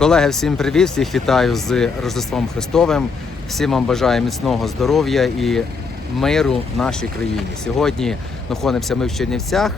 Колеги, всім привіт! Всіх вітаю з Рождеством Христовим. Всім вам бажаю міцного здоров'я і миру в нашій країні. Сьогодні знаходимося ми в Чернівцях.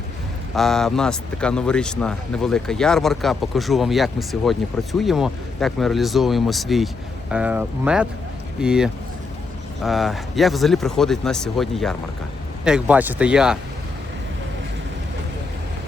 А в нас така новорічна невелика ярмарка. Покажу вам, як ми сьогодні працюємо, як ми реалізовуємо свій е, мед і е, як взагалі приходить у нас сьогодні ярмарка. Як бачите, я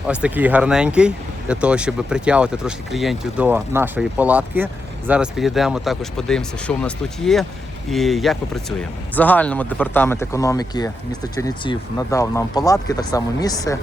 ось такий гарненький для того, щоб притягувати трошки клієнтів до нашої палатки. Зараз підійдемо також, подивимося, що в нас тут є і як ми працюємо. В загальному департамент економіки міста Чернівців надав нам палатки, так само місце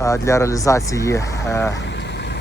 е, для реалізації е,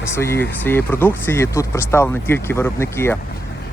своєї, своєї продукції. Тут представлені тільки виробники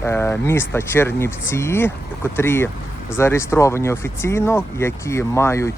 е, міста Чернівці, котрі зареєстровані офіційно, які мають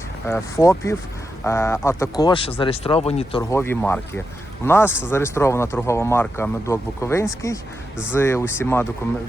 ФОПів, а також зареєстровані торгові марки. У нас зареєстрована торгова марка Медок Буковинський з усіма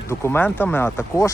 документами, а також,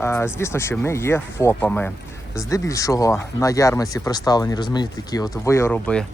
е, звісно, що ми є ФОПами. Здебільшого на ярмарці представлені розмаїті такі от вироби,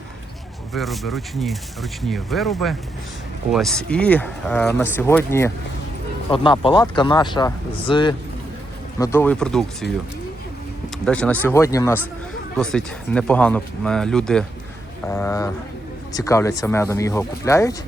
вироби ручні, ручні вироби. Ось і е, на сьогодні одна палатка наша з медовою продукцією. До на сьогодні в нас досить непогано е, люди е, цікавляться медом і його купляють.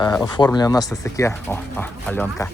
Е, оформлення в нас ось таке. О, а, Альонка.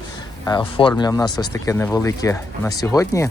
Оформлення в нас ось таке невелике на сьогодні.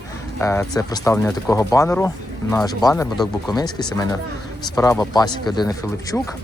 Це представлення такого банеру. Наш банер Медок Буковинський, сімейна справа Пасіка Дини Филипчук.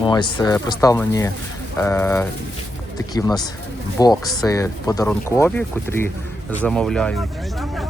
Ось представлені е, такі в нас бокси подарункові, котрі замовляють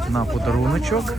на подаруночок.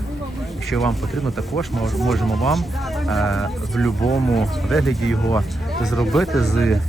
Якщо вам потрібно, також мож- можемо вам е, в будь-якому вигляді його зробити з е,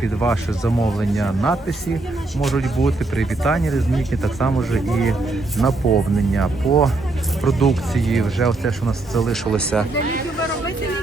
під ваше замовлення надписі можуть бути привітання різноманітні, так само ж і наповнення по продукції. Вже все, що у нас залишилося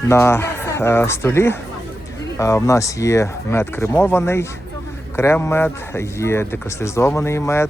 на е, столі. В нас є мед кремований, крем-мед, є декастилізований мед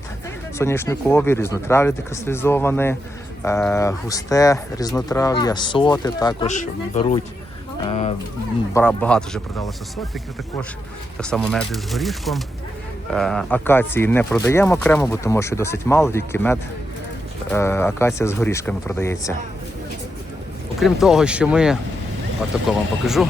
соняшниковий, різнотрав'я декастилізоване, е, густе різнотрав'я, соти також беруть. е, Багато вже продалося сотиків також, так само меди з горішком. Е, Акації не продаємо окремо, бо тому що досить мало, тільки мед е, акація з горішками продається. Окрім того, що ми отако вам покажу.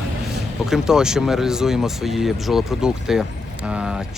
Окрім того, що ми реалізуємо свої бджолопродукти е,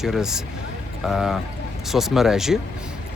через е, соцмережі,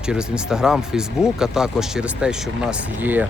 через Інстаграм, Фейсбук, а також через те, що в нас є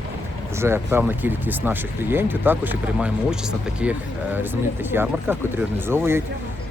вже певна кількість наших клієнтів, також і приймаємо участь на таких е, різноманітних ярмарках, котрі організовують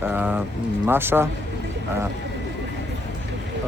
е, наша е,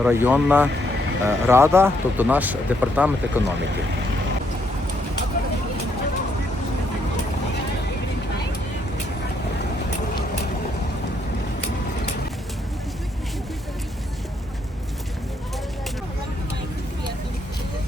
районна рада, тобто наш департамент економіки.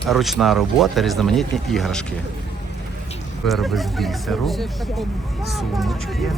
Ручна робота, різноманітні іграшки. Вироби з бісеру, сумочки.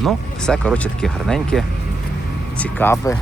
Ну, все, коротше, таке гарненьке, цікаве